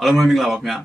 အားလုံးပဲမင်္ဂလာပါခင်ဗျာ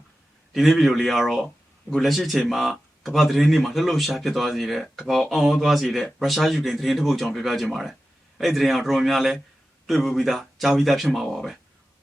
ဒီနေ့ဗီဒီယိုလေးကတော့အခုလက်ရှိချိန်မှာကမ္ဘာသတင်းတွေမှာလှုပ်လှုပ်ရှားဖြစ်သွားစေတဲ့ကမ္ဘာအောင်အောင်သွားစေတဲ့ရုရှားယူကရိန်းသတင်းတစ်ပုဒ်ကြောင့်ပြောပြချင်ပါတယ်အဲ့ဒီသတင်းကတော်တော်များလဲတွေ့ဘူးပြီးသားကြားပြီးသားဖြစ်မှာပါပဲ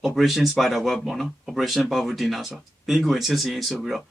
Operation Spider Web ပေါ့နော် Operation Pavudina ဆိုတာပြီးကိုစစ်စင်ရေးဆိုပြီးတော့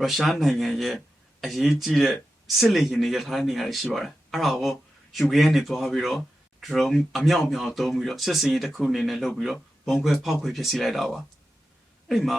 ရုရှားနိုင်ငံရဲ့အရေးကြီးတဲ့စစ်လေယာဉ်တွေရထားတဲ့နေရာတွေရှိပါတယ်အဲ့ဒါကိုယူကရိန်းကနေသွားပြီးတော့ drone အမြောက်အမြောက်သုံးပြီးတော့စစ်စင်ရေးတစ်ခုအနေနဲ့လုပ်ပြီးတော့ဘုံခွဲဖောက်ခွဲဖြစ်စီလိုက်တာပါ အဲ့ဒီမှာ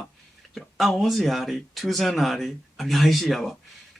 အံ့ဩစရာတွေထူးဆန်းတာတွေအများကြီးရှိတာပါ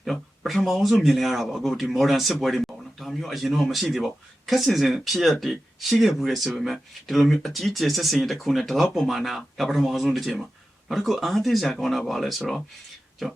ကျွန်တော်ပထမဆုံးမြင်လဲရတာပါအခုဒီ modern စစ်ပွဲတွေမှာပေါ့နော်ဒါမျိုးအရင်တော့မရှိသေးပါဘူးခက်စင်စင်ဖြစ်ရတဲ့ရှိခဲ့ဘူးလေဆိုပေမဲ့ဒီလိုမျိုးအကြီးကျယ်စစ်စင်ရေးတစ်ခုနဲ့ဒီလောက်ပုံမှန်တာဒါပထမဆုံးတစ်ချိန်မှာနောက်တစ်ခုအားသိစရာကောင်းတာပါလဲဆိုတော့ကျွန်တော်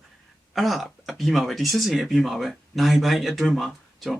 အဲ့ဒါအပြီးမှာပဲဒီစစ်စင်ရေးအပြီးမှာပဲနိုင်ပိုင်းအတွင်းမှာကျွန်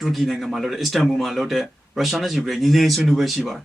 တော်တူရကီနိုင်ငံမှာလုပ်တဲ့အစ္စတန်ဘူမှာလုပ်တဲ့ရုရှားနဲ့ယူကရိန်းငင်းငင်းဆွေးနွေးပွဲရှိပါတယ်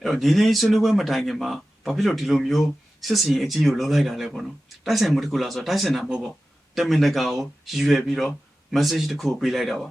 အဲ့တော့ငင်းငင်းဆွေးနွေးပွဲမတိုင်ခင်မှာဘာဖြစ်လို့ဒီလိုမျိုး စစ်စင်အကြီးကိုလှုပ်လိုက်တာလဲပေါ့နော်တိုက်ဆိုင်မှုတစ်ခုလားဆိုတော့တိုက်ဆိုင်တာမဟုတ်ပေါ့တမင်တကာကိုရည်ရွယ်ပြီးတော့ message တစ်ခုပေးလိုက်တာပါ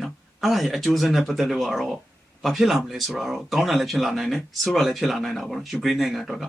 နော်အဲ့ဒါရဲ့အကျိုးဆက်နဲ့ပတ်သက်လို့ကတော့ဘာဖြစ်လာမလဲဆိုတာတော့ကောင်းတာလည်းဖြစ်လာနိုင်တယ်ဆိုးတာလည်းဖြစ်လာနိုင်တာပေါ့နော်ယူကရိန်းနိုင်ငံအတွက်က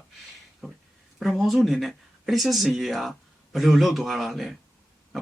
ဟုတ်ပြီပထမဆုံးအနေနဲ့အဲ့ဒီစစ်စင်ရေးကဘယ်လိုလှုပ်သွားတာလဲ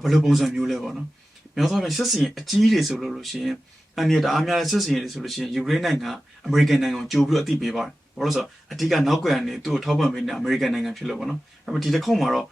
ဘယ်လိုပုံစံမျိုးလဲပေါ့နော်မြောက်သွားပြန်စစ်စင်ရေးအကြီးတွေဆိုလို့လို့ရှိရင်အနေနဲ့တအားများတဲ့စစ်စင်ရေးတွေဆိုလို့ရှိရင်ယူကရိန်းနိုင်ငံအမေရိကန်နိုင်ငံကိုကြိုပြီးတော့အသိပေးပါတယ် ဘာလို့လဲဆိုတော့အဓိကနောက်ကွယ်ကနေသူ့ကိုထောက်ပံ့ပေးနေအမေရိကန်နိုင်ငံဖြစ်လို့ပေါ့နော်အဲ့မှာဒီတစ်ခေါက်မှာတော့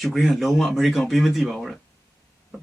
ယူကရိန်းကလုံးဝအမေရိကန်ပေးမသိပါဘူးတဲ့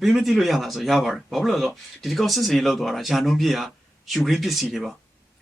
ပေးမသိလို့ရလားဆိုရပါတယ်ဘာလို့လဲဆိုတော့ဒီတစ်ခေါက်စစ်စင်ရေးလောက်သွားတာဂျာနုံးပြည့်ဟာယူကရိန်းပစ္စည်းတွေပါ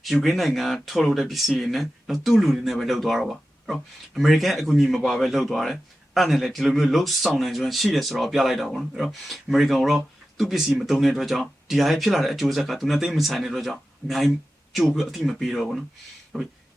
ယူကရိန်းနိုင်ငံထုတ်လုပ်တဲ့ပစ္စည်းတွေနဲ့တော့သူ့လူတွေနဲ့ပဲလောက်သွားတော့ပါအဲ့တော့အမေရိကန်အကူအညီမပါပဲလောက်သွားတယ်အဲ့နဲ့လေဒီလိုမျိုးလှုပ်ဆောင်နိုင်စွမ်းရှိတယ်ဆိုတော့ပြလိုက်တာပေါ့နော်အဲ့တော့အမေရိကန်ကတော့သူ့ပစ္စည်းမသုံးတဲ့အတွက်ကြောင့်ဒီဟာရဲ့ဖြစ်လာတဲ့အကျိုးဆက်ကသူနဲ့သိမ့်မဆိုင်တဲ့အတွက်ကြောင့်အများကြီးကြိုးပြီးအတိမပေးတော့ဘူးနော်ဟုတ်ပြီ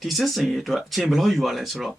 ဒီစစ်စင်ရေးအတွက်အချိန်ဘယ်လောက်ယူရလဲဆိုတော့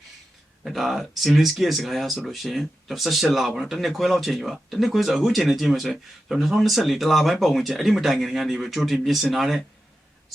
ဒါဇင်လင်းစကီရဲ့စကားရဆိုလို့ရှိရင်ကျွန်တော်18လပေါ့နော်တစ်နှစ်ခွဲလောက်ချိန်ယူရတစ်နှစ်ခွဲဆိုအခုချိန်နဲ့ကြည့်မယ်ဆိုရင်ကျွန်တော်2024တလပိုင်းပတ်ဝန်းကျင်အဲ့ဒီမတိုင်ခင်ကနေပြီးကြိုတင်ပြင်ဆင်ထားတဲ့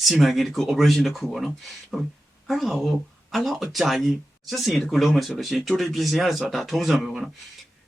စီမံကိန်းတစ်ခု operation တစ်ခုပေါ့နော်ဟုတ်ပြီအဲ့ဒါကိုအလောက်အကြာကြီးစစ်စင်ရေးတစ်ခုလုံးမယ်ဆိုလို့ရှိရင်ကြိုတင်ပြင်ဆင်ရတယ်ဆိုတာဒါထုံးစံပဲပေါ့နော်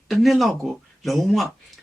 တစ်နှစ်လောက်ကိုလုံးဝ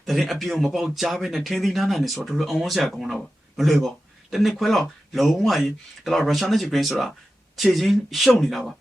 တရင်အပြုံမပေါက်ကြားပဲနဲ့ထင်းသီးနားနာနေဆိုတော့တို့လိုအောင်စရာကောင်းတော့မလွယ်ပါတနစ်ခွဲလောက်လုံးဝကြီးဒါတော့ရုရှားနဲ့ယူကရိန်းဆိုတာ ခြေချင်းရှုပ်နေတာပါ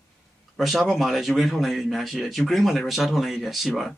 ရုရှားဘက်မှာလည်းယူကရိန်းထောက်လှမ်းရေးအများရှိတယ်ယူကရိန်းမှာလည်းရုရှားထောက်လှမ်းရေးတွေရှိပါတယ်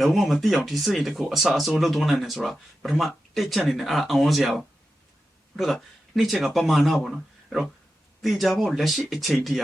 လုံးဝမသိအောင်ဒီစစ်ရေးတစ်ခုအစအစိုးလုပ်သွင်းနိုင်တယ်ဆိုတာပထမတစ်ချက်အနေနဲ့အဲ့ဒါအောင်စရာပါတို့ကနှစ်ချက်ကပမာဏပေါ့နော်အဲ့တော့တေချာပေါ့လက်ရှိအချိန်တီးက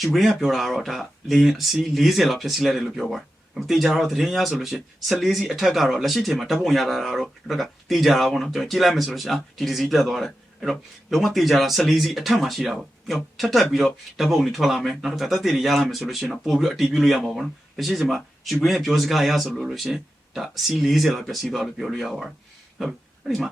ယူကရိန်းကပြောတာကတော့ဒါလေရင်အစီး40လောက်ဖြစ်စီလိုက်တယ်လို့ပြောပါတယ်တေချာတော့သတင်းရဆိုလို့ရှိရင်14စီးအထက်ကတော့လက်ရှိချိန်မှာတပ်ပုံရတာတော့တို့ကတေချာတာပေါ့နော်ကျွန်တော်ကြည့်လိုက်မယ်ဆိုလို့ရှိရင်ဒီဒီစီးပြတ်သွားတယ် အဲ့တော့လုံးဝတေချာတာ14စီးအထက်မှာရှိတာပေါ့ပြီးတော့ထပ်ထပ်ပြီးတော့ဓာတ်ပုံတွေထွက်လာမယ်နောက်တစ်ခါတက်တေတွေရလာမယ်ဆိုလို့ရှိရင်တော့ပို့ပြီးတော့အတီးပြလို့ရမှာပေါ့နော်လက်ရှိချိန်မှာယူကရိန်းရဲ့ပြောစကားအရဆိုလို့လို့ရှိရင်ဒါအစီး40 လောက်ပြည့်စည်သွားလို့ပြောလို့ရပါတယ်ဟုတ်ပြီအဲ့ဒီမှာ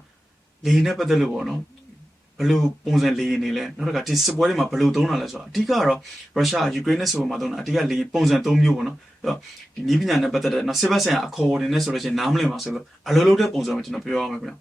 လေနဲ့ပတ်သက်လို့ပေါ့နော်ဘယ်လိုပုံစံလေရင်နေလဲနောက်တစ်ခါဒီစစ်ပွဲတွေမှာဘယ်လိုသုံးတာလဲဆိုတော့အဓိကတော့ရုရှားယူကရိန်းနဲ့ဆိုမှာသုံးတာအဓိကလေပုံစံ၃မျိုးပေါ့နော်အဲ့တော့ဒီနည်းပညာနဲ့ပတ်သက်တဲ့နောက်စစ်ဘက်ဆိုင်ရာအခေါ်တွေနဲ့ဆိုလို့ရှိရင်နားမလည်ပါဆိုလို့အလိုလိုတဲ့ပုံစံကိုကျွန်တော်ပြောရမှာခင်ဗျ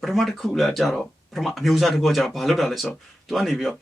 ပထမတစ်ခုလည်းကြတော့ ပထမအမျိုးအစားတစ်ခုကကြတော့ဘာလုပ်တာလဲဆိုတော့သူကနေပြီးတော့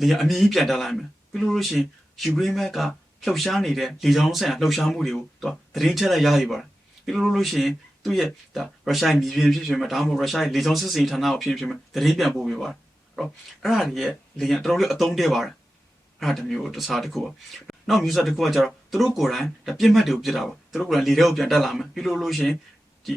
လေအမြင့်ကြီးပြန်တက်လိုက်မယ်ပြီးလို့လို့ရှိရင်ယူကရိန်းဘက်ကလှုပ်ရှားနေတဲ့လေကြောင်းဆိုင်ရာလှုပ်ရှားမှုတွေကိုသူကသတင်းချက်လက်ရရပါတယ်ပြီးလို့လို့ရှိရင်သူ့ရဲ့ဒါရုရှားမြေပြင်ဖြစ်ဖြစ်မှာဒါမှမဟုတ်ရုရှားရဲ့လေကြောင်းစစ်စင်ဌာနကိုဖြစ်ဖြစ်မှာသတင်းပြန်ပို့ပေးပါတယ်တော့အဲ့ဒါတွေရဲ့လေရင်တော်တော်လေးအသုံးတည့်ပါတယ်အဲ့ဒါတမျိုးတစားတစ်ခုပါနောက်မျိုးစားတစ်ခုကကျတော့သူတို့ကိုယ်တိုင်ဒါပြစ်မှတ်တွေကိုပြစ်တာပါသူတို့ကိုယ်တိုင်လေထဲကိုပြန်တက်လာမယ်ပြီးလို့လို့ရှိရင်ဒီ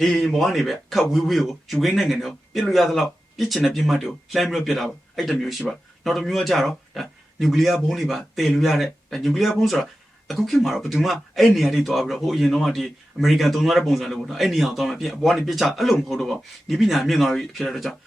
လေရင်ဘောကနေပဲအခက်ဝေးဝေးကိုယူကိန်းနိုင်ငံတွေကိုပြစ်လို့ရသလောက်ပြစ်ချင်တဲ့ပြစ်မှတ်တွေကိုလှမ်းပြီးတော့ပြစ်တာပါအဲ့တမျိုးရှိပါနောက်တစ်မျိုးကကျတော့ဒါနျူကလ িয়ার ဘုံးတွေပါတည်လို့ရတဲ့ဒါနျူကလ িয়ার ဘုံးဆိုတာအခုခေတ်မှာတော့ဘယ်သူမှအဲ့နေရာတွေသွားပြီးတော့ဟိုအရင်တော့ကဒီအမေရိကန်သုံးသွားတဲ့ပုံစံလို့ပေါ့နော်အဲ့နေရာကိုသွားမှပြအပေါ်ကနေပြစ်ချအဲ့လိုမဟုတ်တော့ပါဒီပညာမြင့်သွားပြီဖြစ်တဲ့အတွက်ကြောင့်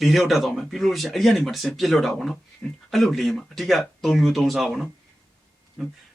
လေထဲကိုတက်သွားမယ်ပြီးလို့ရှိရင်အဲ့ဒီကနေမှတစ်စင်ပြစ်လွတ်တာပေါ့နော်အဲ့လိုလေးမှာအတိက၃မျိုး၃စားပေါ့နော်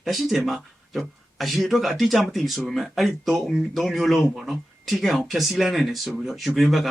လက်ရှိချိန်မှာကျွန်အရေးအတွက်ကအတိအကျမသိဘူးဆိုပေမဲ့အဲ့ဒီ၃၃မျိုးလုံးပေါ့နော် ထိခိုက်အောင်ဖျက်ဆီးလိုက်နိုင်တယ်ဆိုပြီးတော့ယူကရိန်းဘက်က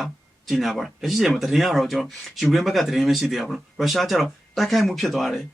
ကြီးညာပါတယ်လက်ရှိချိန်မှာသတင်းကတော့ကျွန်တော်ယူကရိန်းဘက်ကသတင်းပဲရှိသေးတာပေါ့နော်ရုရှားကျတော့တိုက်ခိုက်မှုဖြစ်သွားတယ်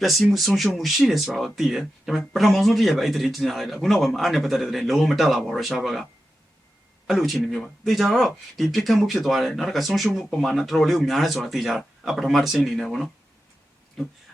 ပျက်စီးမှုဆုံးရှုံးမှုရှိတယ်ဆိုတာကိုသိတယ်ဒါပေမဲ့ပထမဆုံးတည့်ရပဲအဲ့ဒီသတင်းကြီးညာလိုက်တာအခုနောက်ပိုင်းမှာအဲ့နဲ့ပတ်သက်တဲ့သတင်းလုံးဝမတက်လာပါဘူးရုရှားဘက်ကအဲ့လိုအခြေအနေမျိုးပါတေချာတော့ဒီပြစ်ခတ်မှုဖြစ်သွားတယ်နောက်တစ်ခါဆုံးရှုံးမှုပမာဏတော်တော်လေးကိုများတယ်ဆိုတာတေချာအပထမတစ်စိမ့်အနေနဲ့ပေါ့နော်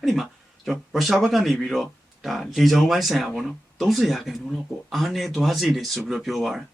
အဲ့ဒီမှာကျွန်တော်ရုရှားဘက်ကနေပြီးတော့ဒါလေကြောင်းပိုင်းဆိုင်ရာပေါ့နော်30ရာခိုင်နှုန်းလောက်ကိုအားနေသွားစေတယ်ဆိုပြီးတော့ပြောပါတာ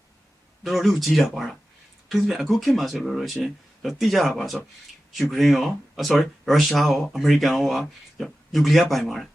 တော်တော်လေးကိုကြီးတာပါတာသူကအခုခေတ်မှာဆိုလို့ရှိရင်သိကြတာပါဆိုယူကရိန်းရော sorry ရုရှားရောအမေရိကန်ရောနျူကလ িয়ার ပိုင်ပါတယ်န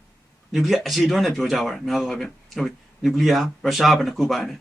နျူကလ িয়ার အရေးတွန်းနဲ့ပြောကြပါတယ်အများသောအားဖြင့်ဟုတ်ပြီနျူကလ িয়ার ရုရှားကဘယ်နှခုပိုင်လဲ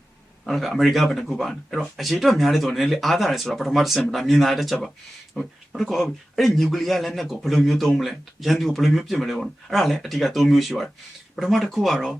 နောက်တစ်ခါအမေရိကဘယ်နှခုပိုင်လဲအဲ့တော့အရေးတွန်းများတဲ့ဆိုတော့နည်းနည်းလေးအားသာတယ်ဆိုတော့ပထမတစ်ဆင့်မှာဒါမြင်လာတဲ့ချက်ပါဟုတ်ပြီနောက်တစ်ခါဟုတ်ပြီအဲ့ဒီနျူကလ িয়ার လက်နက်ကိုဘယ်လိုမျိုးသုံးမလဲရန်သူကိုဘယ်လိုမျိုးပြင်မလဲပေါ့နော်အဲ့ဒါလည်းအတိအကသုံးမျိုးရှိပါတယ်ပထမတစ်ခုကတော့ကျွန်တော်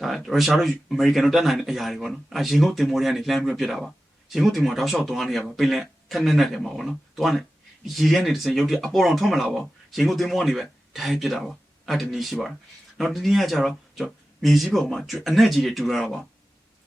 ဒါရုရှားတို့အမေရိကန်တို့တက်နိုင်တဲ့အရာတွေပေါ့နော်အဲရင်ကုန်တင်မော်တွေကနေလှမ်းပြီးတော့ပြစ်တာပါရင်ကုန်တင်မော်တောက်လျှောက်သွားနေရပါပင်လယ်ခက်နဲ့နဲ့တယ်မှာပေါ့နော်သွားနေရေထဲနေတစ်စင်ရုပ်တည်းအပေါ်တော်ထွက်မလာပါရင်ကုန်တင်မော်နေပဲဒါရိုက်ပြစ်တာပါအဲ့ဒီနည်းရှိပါတယ်နောက်ဒီနည်းကကြတော့ကျွန်တော်မြေကြီးပေါ်မှာအနက်ကြီးတွေတူရတာပါ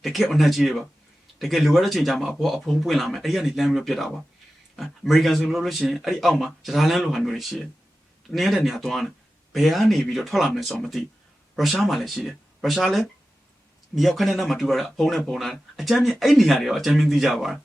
တကယ်အနက်ကြီးတွေပါတကယ်လိုရတဲ့ချိန်ကျမှအပေါ်အဖုံးပွင့်လာမယ်အဲ့ဒီကနေလှမ်းပြီးတော့ပြစ်တာပါအမေရိကန်ဆိုလို့လို့ရှိရင်အဲ့ဒီအောက်မှာဂျာလန်လိုဟာမျိုးတွေရှိတယ်တနည်းတဲ့နေရာသွားတယ်ဘယ်ကနေပြီးတော့ထွက်လာမလဲဆိုတော့မသိရုရှားမှာလည်းရှိတယ် ရုရှားလည်းမြေရောက်ခနဲ့နဲ့မှတူရတာအဖုံးနဲ့ပုံလာအကြမ်းမြင့်အဲ့နေရာတွေတော့အကြမ်းမြင့်သိကြပါလား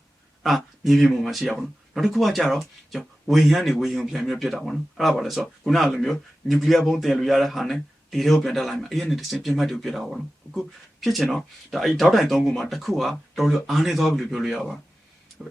အာမြေပြင်ပေါ်မှာရှိရပါဘူးနောက်တစ်ခုကကြတော့ကျွန်ဝေဟန်နေဝေဟန်ပြန်ပြီးပြစ်တာပေါ့နော်အဲ့ဒါပါလဲဆိုခုနကလိုမျိုးနျူကလ িয়ার ဘုံးတည်လို့ရတဲ့ဟာနဲ့ဒီတွေကိုပြန်တက်လိုက်မယ်အဲ့ရနေတစ်စင်ပြင်မှတ်တူပြစ်တာပေါ့နော်အခုဖြစ်ချင်တော့ဒါအဲ့တောက်တိုင်သုံးခုမှာတစ်ခုကတော်တော်အားနေသွားပြီလို့ပြောလို့ရပါ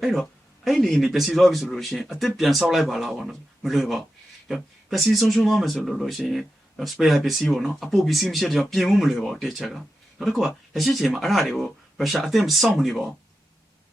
အဲ့တော့အဲ့ဒီနေပျက်စီးသွားပြီဆိုလို့ရှိရင်အစ်စ်ပြန်ဆောက်လိုက်ပါလားပေါ့နော်မလွယ်ပါဘူးပျက်စီးဆုံးရှုံးသွားမယ်ဆိုလို့လို့ရှိရင် စပယ်ပစ္စည်းပေါ့နော်အပိုပစ္စည်းမရှိတဲ့ကြောင့်ပြင်ဖို့မလွယ်ပါဘူးတစ်ချက်ကနောက်တစ်ခုကလက်ရှိချိန်မှာအဲ့ဒါတွေကိုရုရှားအသင့်စောင့်မနေပါ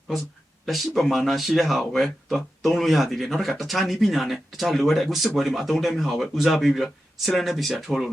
ဘူးလက်ရှိပမာဏရှိတဲ့ဟာကိုပဲသူသုံးလို့ရသေးတယ်နောက်တစ်ခါတခြားနီးပညာနဲ့တခြားလိုအပ်တဲ့အခုစစ်ပွဲတွေမှာအသုံးတည့်မဲ့ဟာကိုပဲဦးစားပေးပြီးတော့ဆလန်နဲ့ပစ္စည်းထိုးလို့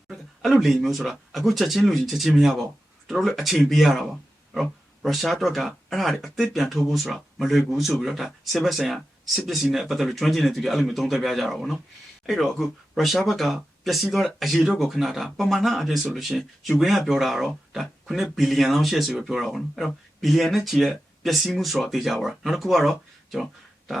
အဲ့လိုလေမျိုးဆိုတာအခုချက်ချင်းလူချင်းချက်ချင်းမရပါဘူးတော်တော်လေးအချိန်ပေးရတာပါအဲ့တော့ရုရှားအတွက်ကအဲ့ဒါတွေအသစ်ပြန်ထိုးဖို့ဆိုတာမလွယ်ဘူးဆိုပြီးတော့ဒါစစ်ဘက်ဆိုင်ရာစစ်ပစ္စည်းနဲ့ပတ်သက်လို့ကျွမ်းကျင်တဲ့သူတွေအဲ့လိုမျိုးသုံးသပ်ပြကြတာပေါ့နော်အဲ့တော့အခုရုရှားဘက်က ပျက်စီးသွားတဲ့အရေးတော့ကိုခဏတာပမာဏအဖြစ်ဆိုလို့ရှိရင်ယူကရိန်းကပြောတာတော့ဒါ9ဘီလီယံလောက်ရှိဆိုပြီးပြောတာပေါ့နော်အဲ့တော့ဘီလီယံနဲ့ချီတဲ့ပျက်စီးမှုဆိုတော့သိကြပါတော့နောက်တစ်ခုကတော့ကျွန်တော်ဒါ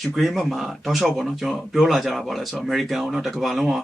ယူကရိန်းဘက်မှာတောက်လျှောက်ပေါ့နော်ကျွန်တော်ပြောလာကြတာပေါ့လဲဆိုတော့အမေရိကန်ကတော့တကဘာလုံးက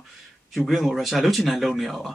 ယူကရိန်းကိုရုရှားလှုပ်ချင်တယ်လှုပ်နေရပါ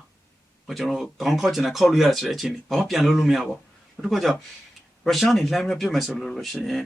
ဟိုကျွန်တော်ခေါင်းခောက်ချင်တယ်ခောက်လို့ရတဲ့ဆိုတဲ့အချိန်นี้ဘာမှပြန်လုပ်လို့မရပါဘူးနောက်တစ်ခုကကြောင့်ရုရှားနေလှမ်းပြီးပြစ်မယ်ဆိုလို့လို့ရှိရင်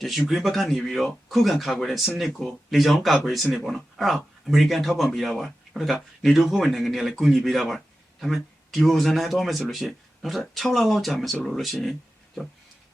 ဒီယူကရိန်းဘက်ကနေပြီးတော့ခုခံကာကွယ်တဲ့စနစ်ကိုလေကြောင်းကာကွယ်စနစ်ပေါ့နော်အဲ့ဒါအမေရိကန်ထောက်ပံ့ပေးတာပါ နောက်တစ်ခါနေတိုးဖွဲ့ဝင်နိုင်ငံတွေကလည်းကူညီပေးတာပါဒါပေမဲ့ဒီဘိုဇန်နိုင်သွားမယ်ဆိုလို့ရှိရင်နောက်ထပ်6လလောက်ကြာမယ်ဆိုလို့လို့ရှိရင်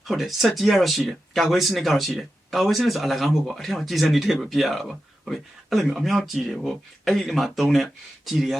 ဟုတ်တယ်စက်ကြီးရတော့ရှိတယ်ကာကွယ်စနစ်ကတော့ရှိတယ်ကာကွယ်စနစ်ဆိုအလကားမဟုတ်ပါအထက်မှာကြည်စံနေထည့်ပြီးပြရတာပါဟုတ်ပြီအဲ့လိုမျိုးအမြောက်ကြီးတွေဟိုအဲ့ဒီမှာသုံးတဲ့ကြီးတွေက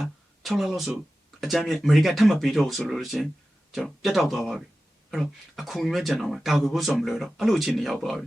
6လလောက်ဆိုအကြမ်းမြင့်အမေရိကန်ထပ်မပေးတော့ဘူးဆိုလို့ရှိရင်ကျွန်တော်ပြတ်တောက်သွားပါပြီအဲ့တော့အခုမြဲကျန်တော့မှာကာကွယ်ဖို့ဆိုမလို့တော့အဲ့လိုအခြေအနေရောက်သွားပြီ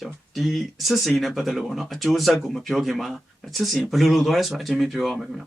ကျွန်တော်ဒီစစ်စင်နဲ့ပတ်သက်လို့ပေါ့နော်အကျိုးဆက်ကိုမပြောခင်မှာစစ်စင်ဘယ်လိုလုပ်သွားလဲဆိုတာအချင်းချင်းပြောရမယ်ခင်ဗျ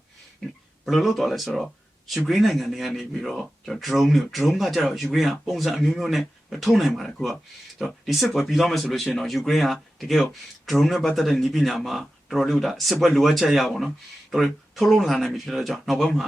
ဘယ်လိုလုပ်သွားလဲဆိုတော့ယူကရိန်းနိုင်ငံတွေကနေပြီးတော့ကျွန်တော် drone တွေ drone ကကြတော့ယူကရိန်းကပုံစံအမျိုးမျိုးနဲ့ထုတ်နိုင်ပါတယ်ခုကကျွန်တော်ဒီစစ်ပွဲပြီးသွားမယ်ဆိုလို့ရှိရင်တော့ယူကရိန်းကတကယ်ကို drone နဲ့ပတ်သက်တဲ့နည်းပညာမှာတော်တော်လေးဒါစစ်ပွဲလိုအပ်ချက်ရပါတော့တော်တော်ထုတ်လို့လာနိုင်ပြီဖြစ်တော့ကြောင့်နောက်ဘက်မှာ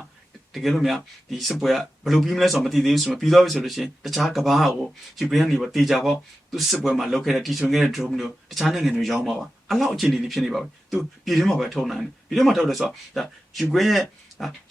တကယ်လို့များဒီစစ်ပွဲကဘယ်လိုပြီးမလဲဆိုတော့မသိသေးဘူးဆိုတော့ပြီးသွားပြီဆိုလို့ရှိရင်တခြားကဘာကိုယူကရိန်းကနေပေါ့တေချာပေါ့သူစစ်ပွဲမှာလောက်ခဲ့တဲ့တီထွင်ခဲ့တဲ့ drone တို့တခြားနိုင်ငံတွေရောင်းပါပါအဲ့လောက်အခြေအနေတွေဖြစ်နေပါပြီသူပြည်တွင်းမှာပဲထုတ်နိုင်တယ်ပြည်တွင်းမှာထုတ်တယ်ဆိုတော့ဒါယူကရိန်းရဲ့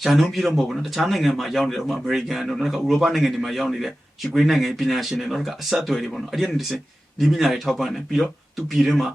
ရန်ကုန်ပြည်တော့မဟုတ်ဘူးနော်တခြားနိုင်ငံမှာရောက်နေတဲ့ဥပမာအမေရိကန်တို့နောက်ကဥရောပနိုင်ငံတွေမှာရောက်နေတဲ့ယူကရိန်းနိုင်ငံပညာရှင်တွေနောက်ကအဆက်အသွယ်တွေပေါ့နော်အဲ့ဒီကနေတစ်စင်ဒီပညာတွေထောက်ပံ့တယ်ပြီးတော့သူပြည်တွင်းမှာ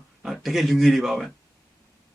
တကယ်လူငယ်တွေပါပဲ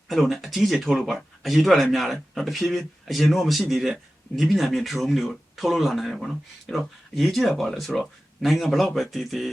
အဲ့လိုနဲ့အကြီးကျယ်ထုတ်လို့ပါတယ်အရေးအတွက်လည်းများတယ်နောက်တစ်ဖြည်းဖြည်းအရင်တော့မရှိသေးတဲ့ ဒီပညာမြင့် drone တွေကိုထုတ်လို့လာနိုင်တယ်ပေါ့နော်အဲ့တော့အရေးကြီးတာပါလဲဆိုတော့နိုင်ငံဘလောက်ပဲတည်တည်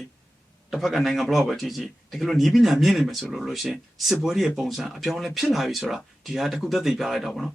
တစ်ဖက်ကနိုင်ငံဘလောက်ပဲကြီးကြီးတကယ်လို့နီးပညာမြင့်နေမယ်ဆိုလို့လို့ရှင်စစ်ပွဲတွေရဲ့ပုံစံအပြောင်းလဲဖြစ်လာပြီဆိုတာဒီဟာတခုသက်သေပြလိုက်တော့ပေါ့နော်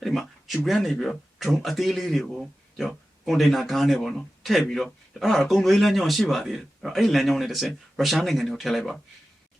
အဲ့ဒီမှာယူကရိန်းနေပြီးတော့ drone အသေးလေးတွေကိုကြောကွန်တိန်နာကားနဲ့ပေါ့နော်ထည့်ပြီးတော့အဲ့ဒါကုန်သွယ်လမ်းကြောင်းရှိပါသေးတယ်အဲ့ဒီလမ်းကြောင်းနဲ့တစ်စင်ရုရှားနိုင်ငံတွေကိုထည့်လိုက်ပါ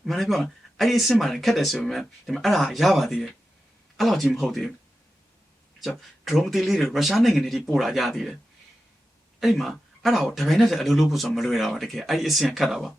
အမှန်တကယ်ပြောအဲ့ဒီအစ်စ်မှလည်းခက်တယ်ဆိုပေမဲ့ဒီမှာအဲ့ဒါရပါသေးတယ်အဲ့လောက်ကြီးမဟုတ်သေးဘူး ကြော drone သေးလေးတွေရုရှားနိုင်ငံတွေထိပို့တာရသေးတယ်အဲ့ဒီမှာအဲ့ဒါကိုတပိုင်းနဲ့အလုပ်လုပ်ဖို့ဆိုမလွယ်တာပါတကယ်အဲ့ဒီအစ်စ်ခက်တာပါ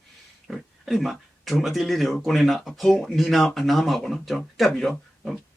အဲ့ဒီမှာ drone အသေးလေးတွေကိုကိုနေနာအဖုံးနီနာအနားမှာပေါ့နော်ကျွန်တော်ကတ်ပြီးတော့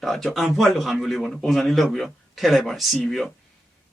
ဒါကျွန်တော်အန်ဖွက်လိုဟာမျိုးလေးပေါ့နော်ပုံစံလေးလုပ်ပြီးတော့ထည့်လိုက်ပါတယ်စီပြီးတော့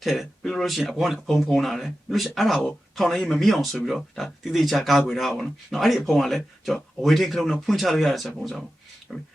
ထည့်တယ်ပြီးလို့ရှိရင်အပေါ်ကအဖုံးဖုံးလာတယ်ပြီးလို့ရှိရင်အဲ့ဒါကိုထောင်နေမမိအောင်ဆိုပြီးတော့ဒါတိတိကျကားကွယ်ထားတာပေါ့နော်နော်အဲ့ဒီအဖုံးကလည်းကျွန်တော်အဝေးထိန်ခလုံးနဲ့ဖွင့်ချလို့ရတဲ့ဆက်ပုံစံပေါ့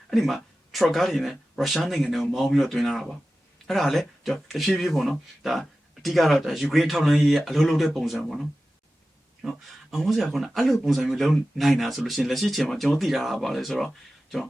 အဲ့ဒီမှာ truck ကားတွေနဲ့ရုရှားနိုင်ငံတွေကိုမောင်းပြီးတော့တွင်လာတာပါ အဲ့ဒါလည်းကျွန်တော်တဖြည်းဖြည်းပေါ့နော်ဒါအဓိကတော့ဒါယူကရိန်းထောက်လှမ်းရေးရဲ့အလုံးလုံးတဲ့ပုံစံပေါ့နော်နော်အောင်စရာခုနအဲ့လိုပုံစံမျိုးလုံးနိုင်တာဆိုလို့ရှိရင်လက်ရှိချိန်မှာကျွန်တော်သိတာပါလေဆိုတော့ကျွန်တော်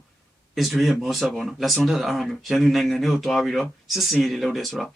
Israel ရဲ့ Mossad ပေါ့နော်လက်စွန်ထက်အားမျိုးရန်သူနိုင်ငံတွေကိုတွားပြီးတော့စစ်စင်ရေးတွေလုပ်တယ်ဆိုတော့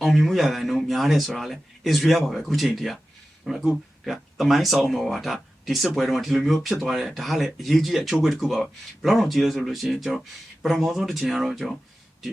အောင်မြင်မှုရာခိုင်နှုန်းများတယ်ဆိုတာလဲ Israel ပါပဲအခုချိန်တည်းကအခုတမိုင်းဆောင်မှာပါဒါဒီစစ်ပွဲတော့ဒီလိုမျိုးဖြစ်သွားတယ်ဒါကလည်းအရေးကြီးတဲ့အချိုးကွေးတစ်ခုပါပဲဘယ်တော့တော့ကြည့်လဲဆိုလို့ရှိရင်ကျွန်တော်ပထမဆုံးတစ်ချိန်ကတော့ကျွန်တော်ဒီ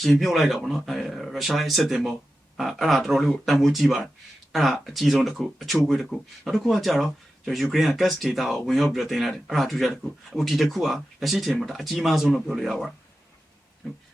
ရေမြုပ်လိုက်တော့ဗောနော်အဲရုရှားရဲ့စစ်တင်ပေါ်အဲအဲ့ဒါတော်တော်လေးကိုတန်ဖိုးကြီးပါတယ်အဲ့ဒါအကြီးဆုံးတစ်ခုအချိုးခွေးတစ်ခုနောက်တစ်ခုကကြတော့ကျွန်တော်ယူကရိန်းက gas data ကိုဝင်ရောက်ပြီးတော့တင်လိုက်တယ်အဲ့ဒါဒုတိယတစ်ခုအခုဒီတစ်ခုကလက်ရှိချိန်မှာဒါအကြီးမားဆုံးလို့ပြောလို့ရပါတယ်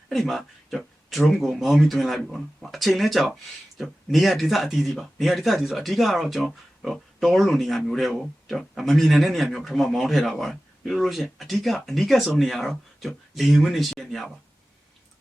အဲ့ဒီမှာကျွန်တော် drone ကိုမောင်းပြီးတွင်းလိုက်ပြီပေါ့နော်အချိန်လဲကြောက်ကျွန်တော်နေရာဒေသအသီးသီးပါနေရာဒေသအသီးဆိုအဓိကကတော့ကျွန်တော်တောလိုနေရာမျိုးတွေကိုကျွန်တော်မမြင်နိုင်တဲ့နေရာမျိုးပထမမောင်းထည့်တာပါတယ်ပြီးလို့ရှိရင်အဓိကအနိကဆုံးနေရာကတော့ကျွန်တော်လေရင်ဝင်နေရှိတဲ့နေရာပါ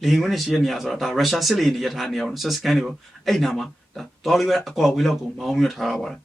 လေရင်ဝင်နေရှိတဲ့နေရာဆိုတော့ဒါရုရှားစစ်လေနေရထားနေရာပေါ့စစ်စကန်တွေကိုအဲ့နာမှာဒါတော်လေးပဲအကွာဝေးလောက်ကိုမောင်းပြီးတော့ထားတာပါတယ်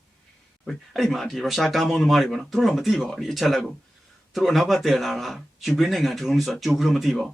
အဲ့ဒီမှာဒီရုရှားကားမောင်းသမားတွေပေါ့နော်သူတို့တော့မသိပါဘူးဒီအချက်လက်ကိုသူတို့အနောက်ကတည်လာတာယူကရိန်းနိုင်ငံ drone ဆိုတာကြိုပြီးတော့မသိပါဘူး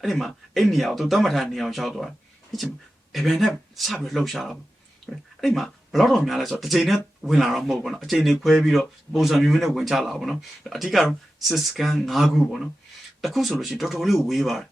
အဲ့ဒီမှာအဲ့နေရာကိုသူတတ်မှတ်ထားနေရာကိုရောက်သွားတယ်အဲ့ချိန်မှာဘယ်ဘယ်နဲ့စပြီးလှုပ်ရှားတာပေါ့အဲ့ဒီမှာဘယ်တော့တော့များလဲဆိုတော့တစ်ချိန်နဲ့ဝင်လာတော့မဟုတ်ဘူးနော်အချိန်တွေခွဲပြီးတော့ပုံစံမျိုးမျိုးနဲ့ဝင်ချလာပါတော့အဓိကတော့ sys scan 5ခုပေါ့နော်တစ်ခုဆိုလို့ရှိရင်တော်တော်လေးကိုဝေးပါတယ်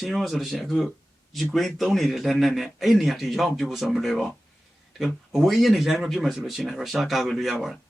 ရှင်းရောဆိုလို့ရှိရင်အခုယူကရိန်းသုံးနေတဲ့လက်နက်နဲ့အဲ့နေရာထိရောက်ပြဖို့ဆိုမလွယ်ပါဘူးဒီအဝေးရနေလမ်းမပြစ်မယ်ဆိုလို့ရှိရင်ရုရှားကာကွယ်လို့ရပါတယ်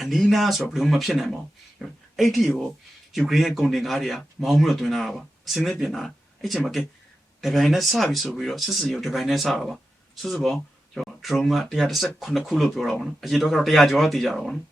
အနီးနားဆိုတော့ဘယ်လိုမှဖြစ်နိုင်မအောင်အဲ့ဒီကိုယူကရိန်းရဲ့ကုန်တင်ကားတွေကမောင်းပြီးတော့တွင်လာတာပါအစင်းနဲ့ပြင်လာအဲ့ချိန်မှာကဲဒီဘိုင်နဲ့စပြီဆိုပြီးတော့စစ်စင်ရုပ်ဒီဘိုင်နဲ့စတာပါစုစုပေါင်းကျွန်တော် drone က119ခုလို့ပြောတာပေါ့နော်အရင်တော့ကတော့100ကျော်တော့တည်ကြတော့ပေါ့နော်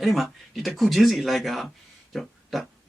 အဲ့ဒီမှာဒီတစ်ခုချင်းစီအလိုက်ကကျွန်တော်ဒါ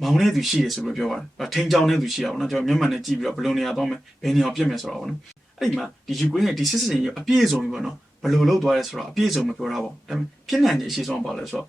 မောင်းနေသူရှိတယ်ဆိုပြီးပြောပါတယ်ထိန်ချောင်းနေသူရှိတာပေါ့နော်ကျွန်တော်မျက်မှန်နဲ့ကြည့်ပြီးတော့ဘယ်လိုနေရာသွားမယ်ဘယ်နေရာပြစ်မယ်ဆိုတော့ပေါ့နော်အဲ့ဒီမှာဒီယူကရိန်းရဲ့ဒီစစ်စင်ရုပ်အပြည့်စုံပြီပေါ့နော်ဘယ်လိုလုပ်သွားလဲဆိုတော့အပြည့်စုံမပြောတာပေါ့ဒါပေမဲ့ဖြစ်နိုင်တဲ့အရှိဆုံးပါလဲဆိုတော့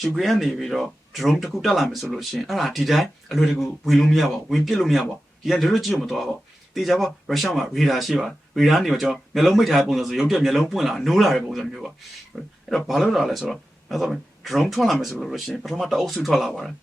ယူကရိန်းကနေပြီးတော့ drone တစ်ခုတက်လာမယ်ဆိုလို့ရှိရင်အဲ့ဒါဒီတိုင်းအလွယ်တကူဝင်လို့မရပါဘူးဝင်ပစ်လို့မရပါဘူးဒီကဒီလိုကြည့်လို့မသွားပါဘူးတေချာပေါ့ရုရှားမှာရေဒါရှိပါတယ်ရေဒါနေတော့ကျွန်တော်မျက်လုံးမိတ်ထားတဲ့ပုံစံဆိုရုပ်ပြမျက်လုံးပွင့်လာနိုးလာတဲ့ပုံစံမျိုးပါအဲ့တော့ဘာလို့လာလဲဆိုတော့အဲ့တော့ drone ထွက်လာမယ်ဆိုလို့ရှိရင်ပထမတအုပ်စုထွက်လာပါတယ်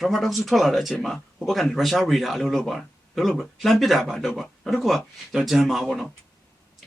ပထမတအုပ်စုထွက်လာတဲ့အချိန်မှာဟိုဘက်ကနေရုရှားရေဒါအလုပ်လုပ်ပါတယ်လုပ်လုပ်ပြီးလှမ်းပစ်တာပါလုပ်ပါနောက်တစ်ခုကကျွန်တော်ဂျမ်မာပေါ့နော်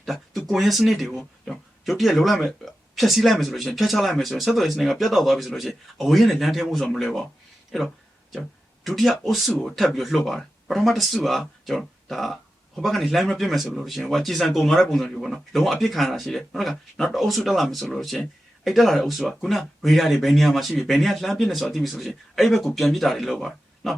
ဒါသူကိုရဲစနစ်တွေကိုကျွန်တော်ရုပ်တရက်လုံးလိုက်မယ်ဖြတ်စည်းလိုက်မယ်ဆိုလို့ရှိရင်ဖြတ်ချလိုက်မယ်ဆိုရင်ဆက်သွယ်ရေးစနစ်ကပြတ်တော့သွားပြီဆိုလို့ရှိရင်အဝေးကနေလမ်းထဲမှုဆိုမလွယ်ပါဘူးအဲ့တော့ကျွန်တော်ဒုတိယအုပ်စုကိုထပ်ပြီးလှုပ်ပါတယ်ပထမတစ်စုကကျွန်တော်ဒါဟိုဘက်ကနေ line မပြတ်မယ်ဆိုလို့ရှိရင်ဟိုကကြည်စံကုန်သွားတဲ့ပုံစံမျိုးပေါ့နော်လုံးဝအပြစ်ခံရတာရှိတယ်နောက်ကနောက်တစ်အုပ်စုတက်လာမယ်ဆိုလို့ရှိရင် အဲ့တက်လာတဲ့အုပ်စုကခုနရေဒါတွေဘယ်နေရာမှာရှိပြီဘယ်နေရာလှမ်းပြစ်နေဆိုတာသိပြီဆိုလို့ရှိရင်အဲ့ဒီဘက်ကိုပြန်ပြစ်တာတွေလုပ်ပါတယ်နော်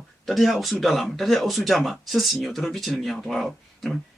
တတိယအုပ်စုတက်လာမယ်တတိယအုပ်စုကြမှာစစ်စင်ကိုတို့ပြစ်ချင်တဲ့နေရာကိုသွားတော့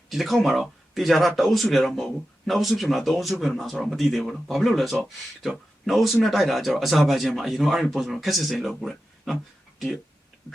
ဒီတစ်ခေါက်မှာတော့တေချာတာတအုပ်စုတွေတော့မဟုတ်ဘူးနှစ်အုပ်စုဖြစ်မလားသုံးအုပ်စုဖြစ်မလားဆိုတော့မသိသေးဘူးနော်ဘာဖြစ်လို့လဲဆိုတော့နှစ်အုပ်စုနဲ့တိုက်တာကျတော့အဇာဘိုင်ဂျန်မှာအရင်တော့အဲ့ဒီပုံစံခက်စစ်စင်လုပ်ဘူးလေနော်ဒီ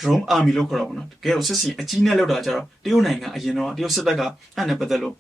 drone army လို့ခေါ်တာပေါ့နော်တကယ်ကိုစစ်စင်အကြီးနဲ့လောက်တာကျတော့တရုတ်နိုင်ငံအရင်တော့တရုတ်စစ်တပ်ကအဲ့နဲ့ပတ်သက်လို့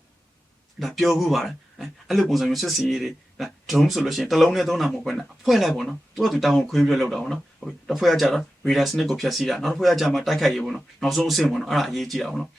ဒါပြောခုပါတယ်အဲအဲ့လိုပုံစံမျိုးစစ်စင်ရေးတွေဒါ drone ဆိုလို့ရှိရင်တစ်လုံးနဲ့သုံးတာမဟုတ်ဘဲနဲ့အဖွဲလိုက်ပေါ့နော်သူကသူတောင်းခွေးပြီးလောက်တာပေါ့နော်ဟုတ်ပြီတစ်ဖွဲကကြတော့ radar စနစ်ကိုဖျက်ဆီးတာနောက်တစ်ဖွဲကကြမှာတိုက်ခိုက်ရေးပေါ့နော်နောက်ဆုံးအဆင့်ပေါ့နော်အဲ့ဒါအရေးကြီးတာပေါ့နော်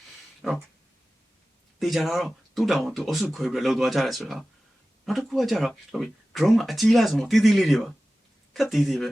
အဲ့တော့တေချာတော့သူ့တောင်းကိုသူအုပ်စုခွဲပြီးလောက်သွားကြတယ်ဆိုတာနောက်တစ်ခုကကြတော့ဟုတ်ပြီ drone ကအကြီးလားဆိုတော့တီးတီးလေးတွေပါခက်တီးတီးပဲ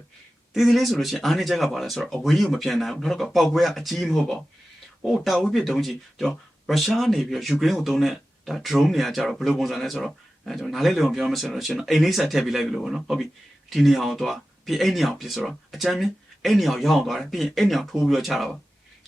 တီးတီးလေးဆိုလို့ရှိရင်အားနေချက်ကပါလဲဆိုတော့အဝေးကြီးမပြန်နိုင်ဘူးနောက်တော့ပေါက်ကွဲကအကြီးမဟုတ်ပါဘူးဟိုတာဝိပစ်တုံးကြီးကျွန်တော်ရုရှားနေပြီးတော့ယူကရိန်းကိုတုံးတဲ့ ဒါ drone တွေကကြတော့ဘယ်လိုပုံစံလဲဆိုတော့အဲကျွန်တော်နားလေးလုံပြောမှဆိုလို့ရှိရင်အိမ်လေးဆက်ထည့်ပေးလိုက်လို့ပေါ့နော်ဟုတ်ပြီဒီနေရာကိုသွားပြီးအဲ့နေရာကိုပြစ်ဆိုတော့အချမ်းမြင်အဲ့နေရာကိုရောက်အောင်သွားတယ်ပြီးရင်အဲ့နေရာကိုထိုးပြီးတော့ချတာပါ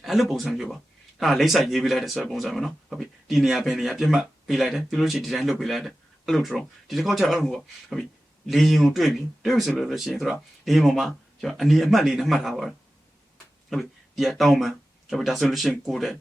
အဲ့လိုပုံစံမျိုးပါအဲ့ဒါလိမ့်ဆက်ရေးပေးလိုက်တဲ့ဆိုတဲ့ပုံစံပဲနော်ဟုတ်ပြီဒီနေရာဘယ်နေရာပြစ်မှတ်ပေးလိုက်တယ်ပြီးလို့ရှိရင်ဒီတိုင်းလုပ်ပေးလိုက်တယ်အဲ့လို drone ဒီတစ်ခေါက်ကျတော့အဲ့လိုမျိုးဟုတ်ပြီလေရင်ကိုတွေ့ပြီတွေ့ပြီဆိုလို့ရှိရင်သူကလေရင်ပေါ်မှာကျွန်တော်အနီအမှတ်လေးနဲ့မှတ်ထားပါတယ်ဟုတ်ပြီဒီကတောင်းမှန်ဟုတ်ပြီဒါဆိုလို့ရှိရင်ကိုတဲ့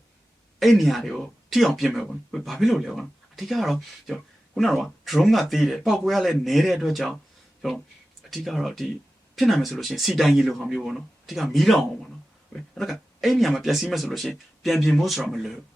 အဲ့နေရာတွေကို ထိအောင်ပြင်မယ်ပေါ့ဘာဖြစ်လို့လဲပေါ့အဓိကတော့ကျွန်တော်ခုနကတော့ drone ကသေးတယ်ပေါက်ကွဲရလဲနဲတဲ့အတွက်ကြောင့်ကျွန်တော်အဓိကတော့ဒီဖြစ်နိုင်မယ်ဆိုလို့ရှိရင်စီတိုင်းရေလိုဟာမျိုးပေါ့နော်အဓိကမီးလောင်အောင်ပေါ့နော်အဲ့ဒါကအဲ့နေရာမှာပျက်စီးမယ်ဆိုလို့ရှိရင်ပြန်ပြင်ဖို့ဆိုတော့မလွယ်ဘူး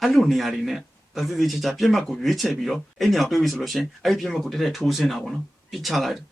အဲ့လိုနေရာတွေနဲ့တတိတိချာချာပြက်မှတ်ကိုရွေးချယ်ပြီးတော့အဲ့နေရာကိုတွေးပြီဆိုလို့ရှိရင်အဲ့ဒီပြက်မှတ်ကိုတက်တက်ထိုးစင်းတာပေါ့နော်ပြစ်ချလိုက်တယ်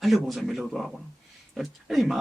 အဲ့လိုပုံစံမျိုးလုပ်သွားတာပေါ့နော်အဲ့ဒီမှာ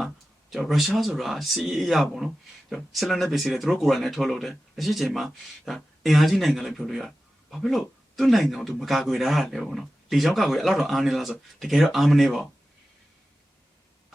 ကျွန်တော်ရုရှားဆိုတာစီးအေးရပေါ့နော်ကျွန်တော်ဆလန်နဲ့ပစ္စည်းတွေသူတို့ကိုယ်တိုင်လည်းထုတ်လုပ်တယ်အရှိချိန်မှာဒါ အင်အားကြီးနိုင်ငံလည်းပြောလို့ရတယ်ဘာဖြစ်လို့သူ့နိုင်ငံကိုသူမကာကွယ်တာလဲပေါ့နော်လေချောင်းကာကွယ်အဲ့တော့အားနေလားဆိုတကယ်တော့အားမနေပါဘူး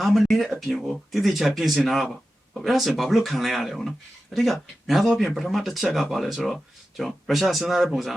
အားမနေတဲ့အပြင်ကိုတည်တည်ချာပြင်ဆင်တာပါဟုတ်အဲ့ဒါဆိုရင်ဘာဖြစ်လို့ခံလိုက်ရလဲပေါ့နော်အတိကများသောအားဖြင့်ပထမတစ်ချက်ကပါလဲဆိုတော့ကျွန်တော်ရုရှားစဉ်းစားတဲ့ပုံစံ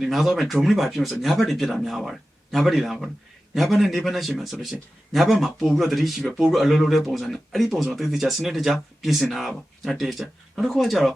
ဒီများသောအားဖြင့် drone တွေပါပြင်ဆိုညာဘက်တွေပြစ်တာများပါတယ်ညာဘက်တွေလားပေါ့ညာဘက်နဲ့နေဘက်နဲ့ရှင်မယ်ဆိုလို့ရှိရင်ညာဘက်မှာပို့ပြီးတော့တတိရှိပြီးပို့ပြီးတော့အလုပ်လုပ်တဲ့ပုံစံနဲ့အဲ့ဒီပုံစံတည်တည်ချာစနစ်တကျပြင်ဆင်တာပါအဲ့တေးချာနောက်တစ်ခုကကြတော့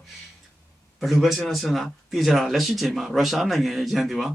ဘယ်လိုပဲစဉ်းစားစဉ်းစားတည်ကြတာလက်ရှိချိန်မှာရုရှားနိုင်ငံရဲ့ရန်သူဟာ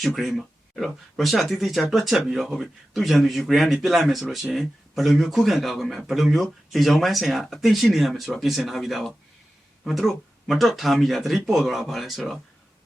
ယူကရိန်းမှာအဲ့တော့ရုရှားတည်တည်ချာတွက်ချက်ပြီးတော့ဟုတ်ပြီသူ့ရန်သူယူကရိန်းကနေပြစ်လိုက်မယ်ဆိုလို့ရှိရင်ဘယ်လိုမျိုးခုခံကာကွယ်မယ်ဘယ်လိုမျိုးလေကြောင်းပိုင်းဆိုင်ရာအသင့်ရှိနေရမယ်ဆိုတာပြင်ဆင်ထားပြီးသားပါ။ဒါပေမဲ့သူတို့မမတွက်ထားမိတာတတိပေါ်သွားတာပါလဲဆိုတော့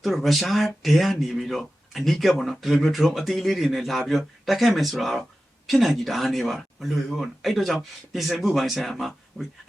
သူတို့ရုရှားတဲကနေပြီးတော့အနီးကပ်ပေါ့နော်ဒီလိုမျိုး drone အသေးလေးတွေနဲ့လာပြီးတော့တိုက်ခိုက်မယ်ဆိုတာတော့ဖြစ်နိုင်ကြီးတအားနေပါမလွယ်ဘူးပေါ့နော်အဲ့တော့ကြောင့်ပြင်ဆင်မှုပိုင်းဆိုင်ရာမှာ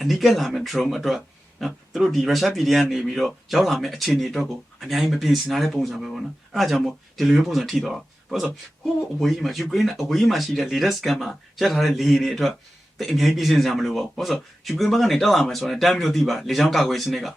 အနီးကပ်လာမယ့် drone အတွက် နော်သူတို့ဒီရုရှားပြည်ကနေပြီးတော့ရောက်လာမယ့်အခြေအနေအတွက်ကိုအများကြီးမပြင်ဆင်ထားတဲ့ပုံစံပဲပေါ့နော်အဲ့ဒါကြောင့်မို့ဒီလိုမျိုးပုံစံထိတော့ဘာလို့ဆိုဟိုးအဝေးမှာယူကရိန်းအဝေးမှာရှိတဲ့ latest scam မှာရက်ထားတဲ့လေယာဉ်တွေအတွက်တိတ်အများကြီးပြင်ဆင်စရာမလိုပါဘူးဘာလို့ဆိုယူကရိန်းဘက်ကနေတက်လာမယ်ဆိုတော့တမ်းမျိုးသိပါလေကြောင်းကာကွယ်စနစ်က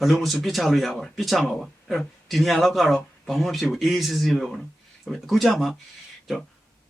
ဘလို့မဆိုပစ်ချလို့ရပါတယ်ပစ်ချမှာပါအဲ့တော့ဒီနေရာလောက်ကတော့ဘာမှမဖြစ်ဘူးအေးအေးဆေးဆေးပဲပေါ့နော်အခုကြမှာကျွန်တော်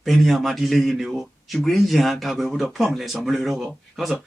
ဘယ်နေရာမှာဒီလေယာဉ်တွေကိုယူကရိန်းရန်ကာကွယ်ဖို့တော့ဖွင့်မလဲဆိုတော့မလွယ်တော့ဘူးဘာလို့ဆို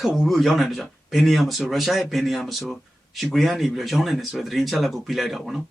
ခက်ဝူဝူရောက်နိုင်တဲ့ကြောင့် ဘယ်နေရာမဆိုရုရှားရဲ့ဘယ်နေရာမဆိုယူကရိန်းကနေပြီးတော့ရောင်းနိုင်တယ်ဆိုတဲ့သတင်းချက်လက်ကိုပြလိုက်တာပေါ့နော်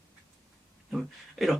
အဲ့တော့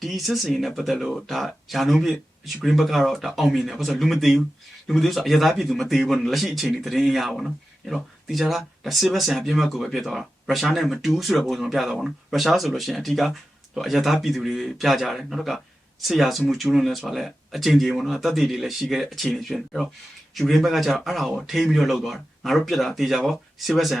ဒီစစ်စင်နဲ့ပတ်သက်လို့ဒါယာနုံးပြယူကရိန်းဘက်ကတော့ဒါအောင်မြင်တယ်ဘာလို့ဆိုလူမသိဘူးလူမသိဘူးဆိုအရသားပြည်သူမသိဘူးပေါ့နော်လက်ရှိအချိန်ဒီသတင်းအရပါနော်အဲ့တော့တီချာတာဒါစစ်ဘက်ဆိုင်ရာပြည်မကိုပဲပြတ်သွားတာရုရှားနဲ့မတူးဆိုတဲ့ပုံစံပြတာပေါ့နော်ရုရှားဆိုလို့ရှိရင်အဓိကတော့အရသားပြည်သူတွေပြကြတယ်နောက်တစ်ခါ စစ်ရာစုမှုကျူးလွန်လဲဆိုတာလဲအချိန်ကြီးပေါ့နော်တတ်တည်တွေလည်းရှိခဲ့တဲ့အခြေအနေဖြစ်နေအဲ့တော့ယူကရိန်းဘက်ကကျတော့အဲ့ဒါကိုထိန်းပြီးတော့လှုပ်သွားတယ်ငါတို့ပြတ်တာတေချာပေါ့စစ်ဘက်ဆိုင်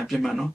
ရာပြည်မှန်နော်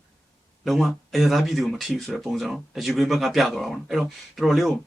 လုံးဝအရသားပြည်သူကိုမထိဘူးဆိုတဲ့ပုံစံတော့ဒါယူကရိန်းဘက်ကပြသွားတာပေါ့နော်အဲ့တော့တော်တော်လေးကို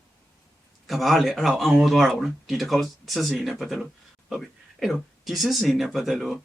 ကဘာကလည်းအဲ့ဒါကိုအံ့ဩသွားတာပေါ့နော်ဒီတစ်ခေါက်စစ်စင်နဲ့ပတ်သက်လို့ဟုတ်ပြီအဲ့တော့ဒီစစ်စင်နဲ့ပတ်သက်လို့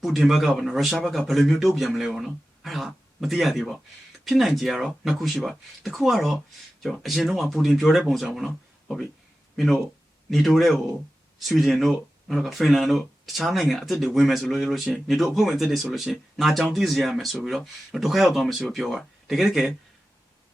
ပူတင်ဘက်ကပေါ့နော်ရုရှားဘက်ကဘယ်လိုမျိုးတုံ့ပြန်မလဲပေါ့နော်အဲ့ဒါမသိရသေးပါဘူးဖြစ်နိုင်ကြရတော့နှစ်ခုရှိပါတယ်တစ်ခုကတော့ကျွန်တော်အရင်တော့ပူတင်ပြောတဲ့ပုံစံပေါ့နော်ဟုတ်ပြီ မင်းတို့နေတိုးတဲ့ဟိုဆွီဒင်တို့နောက်ကဖင်လန်တို့တခြားနိုင်ငံအသစ်တွေဝင်မယ်ဆိုလို့ရလို့ရှိရင်နေတိုးအဖွဲ့ဝင်အသစ်တွေဆိုလို့ရှိရင်ငါကြောင်သိစေရမယ်ဆိုပြီးတော့ဒုက္ခရောက်သွားမယ်ဆိုပြီးပြောတာတကယ်တကယ်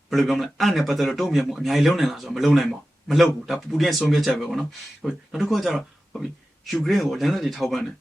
ဘယ်လိုပြောမလဲအဲ့နဲ့ပတ်သက်လို့တုံ့ပြန်မှုအများကြီးလုံးနိုင်လားဆိုတော့မလုံးနိုင်ပါဘူးမလုပ်ဘူးဒါပူတင်ဆုံးဖြတ်ချက်ပဲပေါ့နော်ဟုတ်နောက်တစ်ခုကကျတော့ဟုတ်ပြီယူကရိန်းကိုလက်နက်တွေထောက်ပံ့တယ်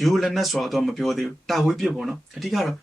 ယူလက်နက်ဆိုတာတော့မပြောသေးဘူးတာဝေးပြစ်ပေါ့နော်အဓိကတော့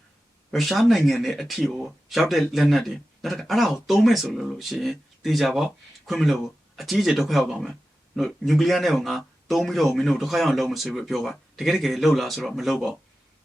ရုရှားနိုင်ငံနဲ့အထီကိုရောက်တဲ့လက်နက်တွေနောက်တစ်ခါအဲ့ဒါကိုသုံးမဲ့ဆိုလို့လို့ရှိရင်တေချာပေါ့ခွင့်မလို့ဘူး အကြီးအကျယ်ဒုက္ခရောက်သွားမယ်တို့နျူကလ িয়ার နဲ့ကငါသုံးပြီးတော့မင်းတို့ဒုက္ခရောက်လုံးမဆိုပြီးပြောပါတကယ်တကယ်လှုပ်လားဆိုတော့မလှုပ်ပါဘူး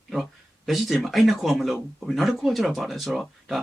အဲ့တော့လက်ရှိချိန်မှာအဲ့နှစ်ခုကမလှုပ်ဘူးဟုတ်ပြီနောက်တစ်ခုကကျတော့ပါတယ်ဆိုတော့ဒါ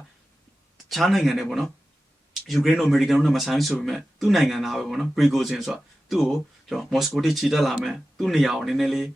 ခြားနိုင်ငံတွေပေါ့နော်ယူကရိန်းတို့အမေရိကန်တို့နဲ့မဆိုင်ဆိုပေမဲ့သူ့နိုင်ငံသားပဲပေါ့နော်ပရီဂိုဇင်ဆိုတာသူ့ကိုကျွန်တော်မော်စကိုတိချီတက်လာမယ်သူ့နေရာကိုနည်းနည်းလေး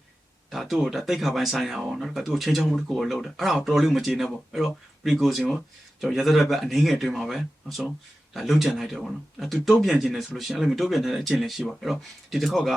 ဒါသူ့ကိုဒါတိတ်ခါပိုင်းဆိုင်ရအောင်နောက်တစ်ခါသူ့ကိုချင်းချောင်းမှုတစ်ခုကိုလှုပ်တယ်အဲ့ဒါကိုတော်တော်လေးမကျေနပ်ပေါ့အဲ့တော့ပရီဂိုဇင်ကိုကျွန်တော်ရသက်ရက်ပဲအနည်းငယ်အတွင်းမှာပဲနောက်ဆုံး ဒါလုံချန်လိုက်တယ်ပေါ့နော်အဲသူတုံ့ပြန်ခြင်းတယ်ဆိုလို့ရှိရင်အဲ့လိုမျိုးတုံ့ပြန်တဲ့အကျင့်လည်းရှိပါအဲ့တော့ဒီတစ်ခေါက်က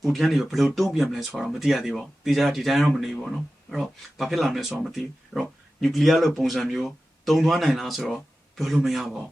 ပူတင်ကနေဘယ်လိုတုံ့ပြန်မလဲဆိုတော့မသိရသေးပါဘူး။ဒီကြဒီတိုင်းတော့မနေဘူးပေါ့နော်။အဲ့တော့ဘာဖြစ်လာမလဲဆိုတော့မသိဘူး။အဲ့တော့နျူကလ িয়ার လို့ပုံစံမျိုးတုံသွားနိုင်လားဆိုတော့ပြောလို့မရပါဘူး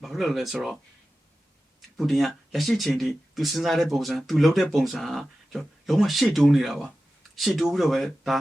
။ဘာဖြစ်လို့လဲဆိုတော့ပူတင်ကလက်ရှိချိန်ထိသူစဉ်းစားတဲ့ပုံစံသူလုပ်တဲ့ပုံစံကကျွန်တော်လုံးဝရှေ့တိုးနေတာပါ။ရှေ့တိုးပြီးတော့ပဲဒါ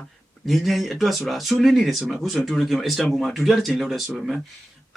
ငင်းငင်းကြီးအတွက်ဆိုတာဆွေးနွေးနေတယ်ဆိုမှအခုဆိုရင်တူရကီမှာအစ္စတန်ဘူမှာဒုတိယတစ်ချိန်လုပ်တဲ့ဆိုပေမဲ့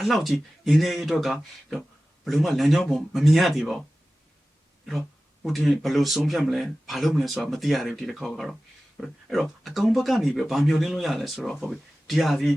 အလောက်ကြီးငင်းငင်းကြီးအတွက်ကဘယ်လိုမှလမ်းကြောင်းပုံမမြင်ရသေးပါဘူး။အဲ့တော့ပူတင်ဘယ်လိုဆုံးဖြတ်မလဲဘာလုပ်မလဲဆိုတာမသိရသေးဘူးဒီတစ်ခေါက်ကတော့အဲ့တော့အကောင်ဘက်ကနေပြီးတော့ဘာမျိုးလင်းလို့ရလဲဆိုတော့ဟုတ်ပြီဒီဟာဒီ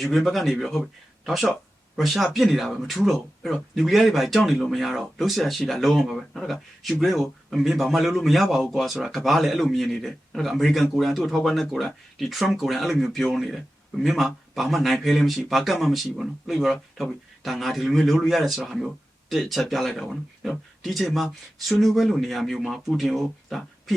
ယူကရိန်းဘက်ကနေပြီးတော့ဟုတ်ပြီတောက်လျှော့ရုရှားပြစ်နေတာပဲမထူးတော့ဘူးအဲ့တော့နျူကလ িয়ার တွေပါကြောက်နေလို့မရတော့လုံးဆရာရှိတာလုံးအောင်ပါပဲနောက်တစ်ခါယူကရိန်းကိုမင်းဘာမှလုပ်လို့မရပါဘူးကွာဆိုတာကဘာလဲအဲ့လိုမြင်နေတယ်နောက်တစ်ခါအမေရိကန်ကိုရန်သူ့ထောက်ပံ့တဲ့ကိုရန်ဒီ Trump ကိုရန်အဲ့လိုမျိုးပြောနေတယ် မင်းမှာဘာမှနိုင်ဖဲလည်းမရှိဘာကတ်မှမရှိဘူးနော်လို့ပြောတော့တော့ဒါငါဒီလိုမျိုးလုပ်လို့ရတယ်ဆိုတာဟာမျိုးတစ်ချက်ပြလိုက်တာပေါ့နော်အဲ့တော့ဒီချိန်မှာဆွေးနွေးပွဲလိုနေရာမျိုးမှာပူတင်ကိုဒါဖိ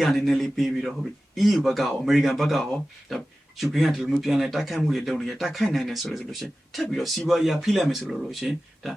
အားနည်းနည်းလေးပေးပြီးတော့ဟုတ်ပြီ EU ဘက်ကရောအမေရိကန်ဘက်ကရောဒါယူကရိန်းကဒီလိုမျိုးပြန်လဲတိုက်ခိုက်မှုတွေလုပ်နေရတိုက်ခိုက်နိုင်တယ်ဆိုလို့ဆိုလို့ရှိရင်ထပ်ပြီးတော့စီးပွားရေးဖိလိုက်မယ်ဆိုလို့လို့ရှိရင်ဒါ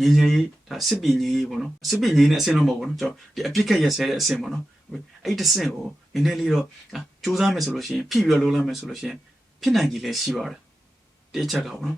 ငင်းငယ်ရေးဒါစစ်ပင်ကြီးပေါ့နော်စစ်ပင်ကြီးနဲ့အဆင့်တော့မဟုတ်ဘူးနော်ကျွန်တော်ဒီအပြစ်ခက်ရက်ဆဲတဲ့အဆင့်ပေါ့နော်အဲ့ဒီအဆင့်ကိုနည်းနည်းလေးတော့စူးစမ်းမယ်ဆိုလို့ရှိရင်ဖိပြီးတော့လုပ်လိုက်မယ်ဆိုလို့ရှိရင် ဖြစ်နိုင်ကြီးလည်းရှိပါတယ်တိချက်ကပေါ့နော်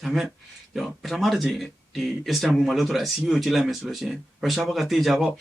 ဒါပေမဲ့ကျွန်တော်ပထမတစ်ချိန်ဒီအစ္စတန်ဘူမှာလောက်တော့အစီအီကိုကြည့်လိုက်မယ်ဆိုလို့ရှိရင်ရုရှားဘက်ကတေချာပေါ့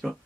ကျွန်တော်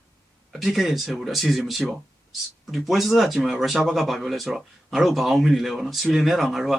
အပြစ်ခက်ရက်ဆဲဖို့တော့အစီအစဉ်မရှိပါဘူးဒီပွဲစစချင်းမှာရုရှားဘက်ကဘာပြောလဲဆိုတော့ငါတို့ဘာအောင်မနေလဲပေါ့နော်ဆွီဒင်နဲ့တော့ငါတို့က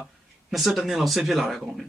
22နှစ်လောက်စစ်ဖြစ်လာတဲ့ကောင်တွေ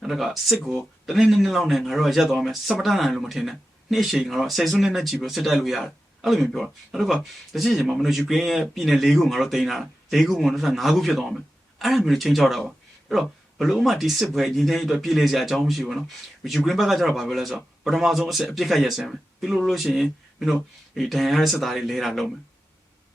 အဲ့ဒါကစစ်ကိုတနေ့နှစ်နှစ်လောက်နဲ့ငါတို့ကရက်သွားမယ်စပတနိုင်လို့မထင်နဲ့နှစ်ရှိငါတို့ဆယ်စုနှစ်နဲ့ကြည့်ပြီးစစ်တိုက်လို့ရတယ်အဲ့လိုမျိုးပြောတာအဲ့တော့ကတချို့ချိန်မှာမလို့ယူကရိန်းရဲ့ပြည်နယ်၄ခုငါတို့တင်လာ၄ခုမှတော့၅ခုဖြစ်သွားမယ် အဲ့ဒါမျိုးချင်းချောက်တာပါအဲ့တော့ဘလို့မှဒီစစ်ပွဲရင်းနှီးအတွက်ပြည်လေစရာအကြောင်းမရှိဘူးနော်ယူကရိန်းဘက်ကကျတော့ဘာပြောလဲဆိုတော့ပထမဆုံးအစ်အပြစ်ခတ်ရက်စဲမယ်ပြီးလို့လို့ရှိရင်မင်းတို့ဒီဒဏ်ရာရတဲ့စစ်သားတွေလဲတာလုပ်မယ်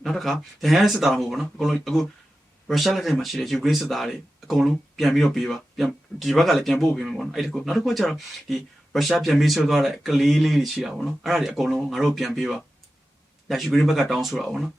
နောက်တစ်ခါဒဏ်ရာရတဲ့စစ်သားမဟုတ်ဘူးနော်အကုန်လုံးအခုရုရှားလက်ထက်မှာရှိတဲ့ယူကရိန်းစစ်သားတွေအကုန်လုံးပြန်ပြီးတော့ပေးပါပြန်ဒီဘက်ကလည်းပြန်ပို့ပေးမယ်ပေါ့နော်အဲ့ဒီကိုနောက်တစ်ခုကကျတော့ဒီရုရှားပြန်ပြီးဆွဲသွားတဲ့ကလေးလေးတွေရှိတာပေါ့နော်အဲ့ဒါတွေအကုန်လုံးငါတို့ပြန်ပေးပါဒါယူကရိန်းဘက်ကတောင်းဆိုတာပေါ့နော်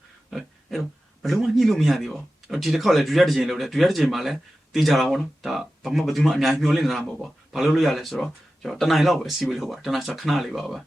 အဲ့တော့ဘယ်လုံးမှညှိလို့မရသေးပါဘူး ဒီတစ်ခေါက်လည်းဒုတိယတစ်ချိန်လုပ်တယ်ဒုတိယတစ်ချိန်မှာလည်းတေးကြတာပေါ့နော်ဒါဘာမှဘယ်သူမှအများကြီးမျှော်လင့်နေတာမဟုတ်ပါဘူးဘာလို့လို့ရလဲဆိုတော့ကျွန်တော်တနိုင်လောက်ပဲစီးဝေးလို့ပါတနိုင်ဆိုခဏလေးပါပဲ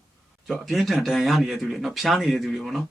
ကျွန်တော်အပြင်းထန်တန်ရနေတဲ့သူတွေနော်ဖျားနေတဲ့သူတွေပေါ့နော်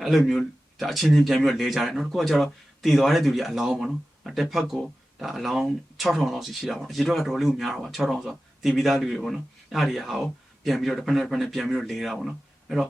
အဲ့လိုမျိုးဒါအချင်းချင်းပြန်ပြီးတော့လဲကြတယ်နော်တစ်ခုကကျတော့တည်သွားတဲ့သူတွေအလောင်းပေါ့နော်တစ်ဖက်ကိုဒါအလောင်း6000လောက်စီရှိတာပေါ့အရေတော့ကတော်လေးကိုများတာပါ6000ဆိုတည်ပြီးသားလူတွေပေါ့နော်အဲ့ဒီဟာကိုပြန်ပြီးတော့တစ်ဖက်နဲ့တစ်ဖက်နဲ့ပြန်ပြီးတော့လဲတာပေါ့နော်အဲ့တော့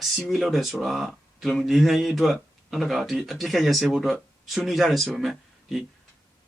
အစီဝေးလောက်တယ်ဆိုတာဒီလိုမျိုးငြိမ်းချမ်းရေးအတွက်နောက်ကဒီအပြစ်ခက်ရစေဖို့အတွက် ဆွေးနွေးကြတယ်ဆိုပေမဲ့ဒီ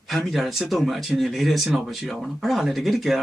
ဖမ်းမိတာတဲ့စစ်တုံးမှအချင်းချင်းလဲတဲ့အဆင့်လောက်ပဲရှိတာပေါ့နော်အဲ့ဒါလည်းတကယ်တကယ်က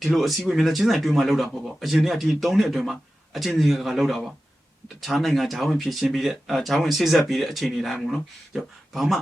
ဒီလိုအစည်းအဝေးမျက်နှာချင်းဆိုင်တွေ့မှလောက်တာမဟုတ်ပါဘူးအရင်ကဒီ3နှစ်အတွင်းမှာအချင်းချင်းကလောက်တာပါတခြားနိုင်ငံဂျာဝင်ဖြစ်ရှင်းပြီးတဲ့အဲဂျာဝင်စိစက်ပြီးတဲ့အခြေအနေတိုင်းပေါ့နော်ဘာမှ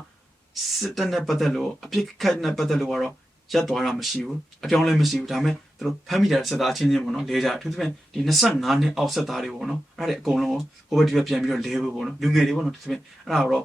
စစ်တပ်နဲ့ပတ်သက်လို့အပြစ်ခတ်နဲ့ပတ်သက်လို့ကတော့ရက်သွားတာမရှိဘူးအပြောင်းလဲမရှိဘူးဒါပေမဲ့သူတို့ဖမ်းမိတာစစ်သားအချင်းချင်းပေါ့နော်လဲကြအထူးသဖြင့်ဒီ25နှစ်အောက်စစ်သားတွေပေါ့နော်အဲ့ဒါအကုန်လုံးဟိုဘက်ဒီဘက်ပြန်ပြီးတော့လဲဖို့ပေါ့နော်လူငယ်တွေပေါ့နော်အထူးသဖြင့်အဲ့ဒါတော့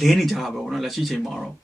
လဲနေကြတာပဲပေါ့နော်လက်ရှိချိန်မှာတော့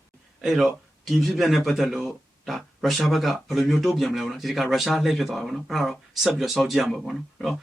အဲ့တော့ဒီဖြစ်ပျက်နဲ့ပတ်သက်လို့ဒါရုရှားဘက်ကဘယ်လိုမျိုးတုံ့ပြန်မလဲပေါ့နော်ဒီကရုရှားလှည့်ဖြစ်သွားတယ်ပေါ့နော်အဲ့ဒါတော့ဆက်ပြီးတော့စောင့်ကြည့်ရမှာပေါ့နော်အဲ့တော့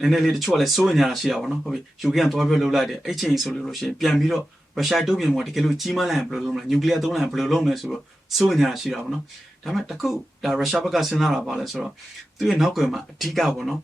နည်းနည်းလေးတချို့ကလည်းစိုးရင်ညာတာရှိတာပေါ့နော်ဟုတ်ပြီယူကရိန်းသွားပြောလုပ်လိုက်တယ်အဲ့ချိန်ဆိုလို့ရှိရင်ပြန်ပြီးတော့ရုရှားတုံ့ပြန်မှုကတကယ်လို့ကြီးမားလာရင်ဘယ်လိုလုပ်မလဲနျူကလ িয়ার သုံးလိုက်ရင်ဘယ်လိုလုပ်မလဲဆိုတော့စိုးရင်ညာတာရှိတာပေါ့နော်ဒါပေမဲ့တခုဒါရုရှားဘက်ကစဉ်းစားတာပါလဲဆိုတော့သူ့ရဲ့နောက်ကွယ်မှာအဓိကပေါ့နော်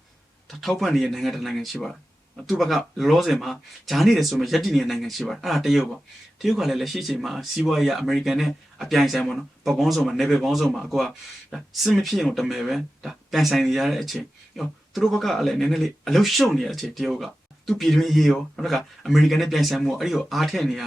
ဒါထောက်ပံ့နေတဲ့နိုင်ငံတစ်နိုင်ငံရှိပါတယ် သူ့ဘက်ကလောလောဆယ်မှာဂျာနေတယ်ဆိုမှရက်တည်နေတဲ့နိုင်ငံရှိပါတယ်အဲ့ဒါတရုတ်ပေါ့တရုတ်ကလည်းလက်ရှိချိန်မှာစီးပွားရေးအမေရိကန်နဲ့အပြိုင်ဆိုင်ပေါ့နော်ပပေါင်းစုံမှာနယ်ပယ်ပေါင်းစုံမှာအကွာဒါစစ်မဖြစ်အောင်တမယ်ပဲဒါပြိုင်ဆိုင်နေရတဲ့အချိန်ဟောသူတို့ဘက်ကလည်းနည်းနည်းလေးအလုရှုံနေတဲ့အချိန်တရုတ်ကသူပြည်တွင်းရေးရောနောက်တစ်ခါအမေရိကန်နဲ့ပြိုင်ဆိုင်မှုအဲ့ဒီကိုအားထည့်နေရ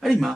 အဲ့ဒီမှာ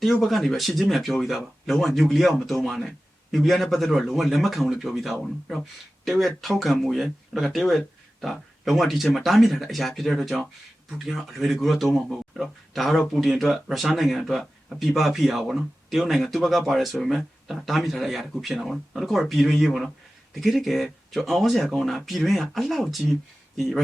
တရုတ်ဘက်ကနေပဲရှင်းချင်းမြန်ပြောပြီးသားပါလုံးဝနျူကလ িয়ার ကိုမသုံးပါနဲ့နျူကလ িয়ার နဲ့ပတ်သက်တော့လုံးဝလက်မခံဘူးလို့ပြောပြီးသားပေါ့နော်အဲ့တော့တရုတ်ရဲ့ထောက်ခံမှုရဲ့နောက်ကတရုတ်ရဲ့ဒါ လုံးဝဒီချိန်မှာတားမြစ်ထားတဲ့အရာဖြစ်တဲ့အတွက်ကြောင့်ပူတင်ကအလွယ်တကူတော့သုံးမှာမဟုတ်ဘူးအဲ့တော့ဒါကတော့ပူတင်အတွက်ရုရှားနိုင်ငံအတွက်အပြပဖိအားပေါ့နော်တရုတ်နိုင်ငံသူ့ဘက်ကပါတယ်ဆိုပေမဲ့ဒါတားမြစ်ထားတဲ့အရာတစ်ခုဖြစ်နေတာပေါ့နော်နောက်တစ်ခုကတော့ပြည်တွင်းရေးပေါ့နော်တကယ်တကယ်ကျွန်တော်အောင်းစရာကောင်းတာပြည်တွင်းကအလောက်ကြီးဒီရု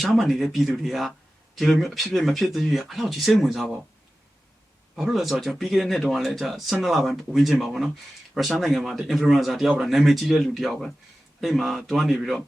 ရှားမှာနေတဲ့ပြည်သူတွေကဒီလိုမျိုးအဖြစ်ဖြစ်မဖြစ်သေးဘူးအလောက်ကြီးစိတ်ဝင်စားပေါ့ဘာလို့လဲဆိုတော့ကျွန်တော်ပြီးခဲ့တဲ့နှစ်တုန်းကလည်းကြာ12လပိုင်းဝင်းကျင်ပါပေါ့နော်ရုရှားနိုင်ငံမှာဒီ influencer တယောက်ပါနာမည်ကြီးတဲ့လူတယောက်ပဲအဲ့ဒီမှာသူကနေပြီးတော့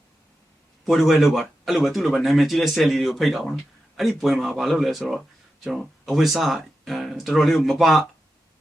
ပွဲတစ်ပွဲလုပ်ပါတယ်အဲ့လိုပဲသူ့လိုပဲနာမည်ကြီးတဲ့ဆယ်လီတွေကိုဖိတ်တာပေါ့နော်အဲ့ဒီပွဲမှာဘာလုပ်လဲဆိုတော့ကျွန်တော်အဝိစားအဲတော်တော်လေးကိုမပါ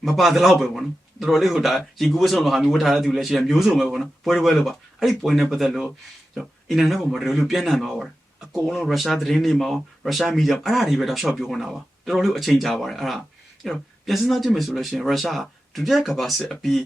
မပါတဲ့လောက်ပဲပေါ့နော်တော်တော်လေးဟိုဒါရီကူဝတ်ဆုံးလိုဟာမျိုးဝတ်ထားတဲ့သူလည်းရှိတယ်မျိုးစုံပဲပေါ့နော်ပွဲတစ်ပွဲလုပ်ပါအဲ့ဒီပွဲနဲ့ပတ်သက်လို့ကျွန်တော်အင်တာနက်ပေါ်မှာတော်တော်လေးပြန့်နှံ့သွားပါတယ်အကုန်လုံးရုရှားသတင်းတွေမှာရုရှားမီဒီယာအဲ့ဒါတွေပဲတော့ short ပြောနေတာပါတော်တော်လေးအချိန်ကြာပါတယ်အဲ့ဒါအဲ့တော့ပြန်စဉ်းစားကြည့်မယ်ဆိုလို့ရှိရင်ရုရှားဒုတိယကမ္ဘာစစ်အပြီး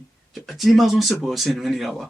အကြီးမားဆုံးစစ်ပွဲကိုဆင်နွှဲနေတာပါ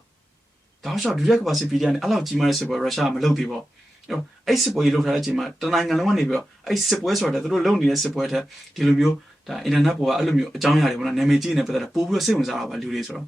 ဒါရှော့ဒုတိယကမ္ဘာစစ်ပြီးတဲ့အဲ့လောက်ကြီးမားတဲ့စစ်ပွဲရုရှားမလုပ်သေးပါဘူးအဲ့တော့အဲ့စစ်ပွဲကြီးလုပ်ထားတဲ့အချိန်မှာတနိုင်ငံလုံးကနေပြီးတော့အဲ့စစ်ပွဲဆိုတာသူတို့လုပ်နေတဲ့စစ်ပွဲတဲ့ဒီလိုမျိုးဒါအင်တာနက်ပေါ်ကအဲ့လိုမျိုးအကြောင်းအရာတွေပေါ့နော်နာမည်ကြီးနေပတ်သက်တာပို့ပြီးတော့စိတ်ဝင်စားတာပါလူတွေဆိုတော့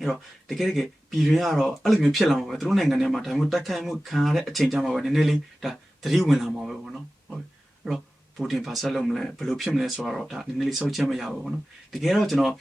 အဲ့တော့တကယ်တကယ်ပြည်တွင်းကတော့အဲ့လိုမျိုးဖြစ်လာမှာပဲသူတို့နိုင်ငံထဲမှာဒါမျိုးတက်ခိုင်းမှုခံရတဲ့အချိန်ကြမှာပဲနည်းနည်းလေးဒါသတိဝင်လာမှာပဲပေါ့နော်ဟုတ်ပြီအဲ့တော့ပူတင်ဘာဆက်လုပ်မလဲဘယ်လိုဖြစ်မလဲဆိုတော့ဒါနည်းနည်းလေးစောင့်ကြည့်မရဘူးပေါ့နော်တကယ်တော့ကျွန်တော်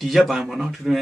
ဒီရက်ပိုင်းပေါ့နော်သူတို့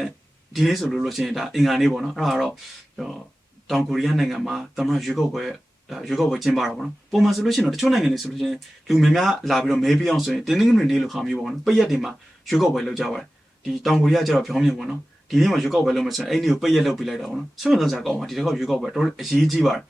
ဒီနေ့ဆိုလို့လို့ရှိရင်ဒါအင်္ဂါနေ့ပေါ့နော်အဲ့ဒါတော့ကျွန်တော်တောင်ကိုရီးယားနိုင်ငံမှာသမ္မတရွေးကောက်ပွဲဒါရွေးကောက်ပွဲကျင်းပတာပေါ့နော်ပုံမှန်ဆိုလို့ရှိရင်တော့တချို့နိုင်ငံတွေဆိုလို့ရှိရင်လူများများလာပြီးတော့မဲပေးအောင်ဆိုရင်တင်းတင်းငွေလေးလိုခါမျိုးပေါ့နော်ပိတ်ရက်တွေမှာရွေးကောက်ပွဲလုပ်ကြပါတယ်ဒီတောင်ကိုရီးယားကျတော့ပြောင်းမြင်ပေါ့နော်ဒီနေ့မှာရွေးကောက်ပွဲလုပ်မယ်ဆိုရင်အဲ့ဒီကိုပိတ်ရက်လုပ်ပေးလိုက်တာပေါ့နော်ဆွမ်းစားစားကောင်းပါဒီတစ်ခေါက်ရွေးကောက်ပွဲတော့အရေးကြီးပါတယ်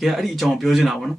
ကြည့်အဲ့ဒီအကြောင်းပြောချင်တာပေါ့နော်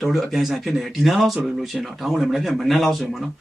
တော်တော်အပြိုင်ဆိုင်ဖြစ်နေတယ်ဒီနားလောက်ဆိုလို့လို့ရှိရင်တော့ဒါမှမဟုတ်လည်းမနေ့ကမနေ့လောက်ဆိုရင်ပေါ့နော်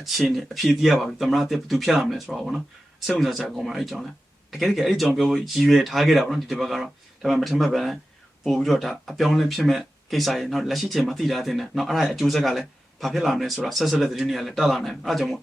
အချင်းအဖြေသိရပါပြီသမရတက်ဘယ်သူဖြစ်လာမလဲဆိုတော့ပေါ့နော် စိတ်ဝင်စားစားကောင်းပါအဲ့ဒီအကြောင်းလဲတကယ်တကယ်အဲ့ဒီအကြောင်းပြောဖို့ရည်ရွယ်ထားခဲ့တာပေါ့နော်ဒီတစ်ပတ်ကတော့ဒါပေမဲ့မထင်မှတ်ပဲပို့ပြီးတော့ဒါအပြောင်းလဲဖြစ်မဲ့ကိစ္စရေနောက်လက်ရှိချိန်မှာသိထားတဲ့နဲ့နောက်အဲ့ဒါရဲ့အကျိုးဆက်ကလည်းဘာဖြစ်လာမလဲဆိုတာဆက်ဆက်တဲ့သတင်းတွေကလည်းတက်လာနိုင်တယ်အဲ့ဒါကြောင့်မို့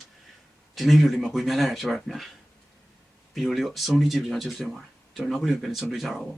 ဒီနေ့ဗီဒီယိုလေးမှာဝေမျှလိုက်ရဖြစ်ပါတယ်ခင်ဗျာဗီဒီယိုလေးကိုအဆုံးထိကြည့်ပြီးတော့ကျေးဇူးတင်ပါတယ်ကျွန်တော်နောက်ဗီဒီယိုပြန်ဆုံတွေ့ကြတော့ပါ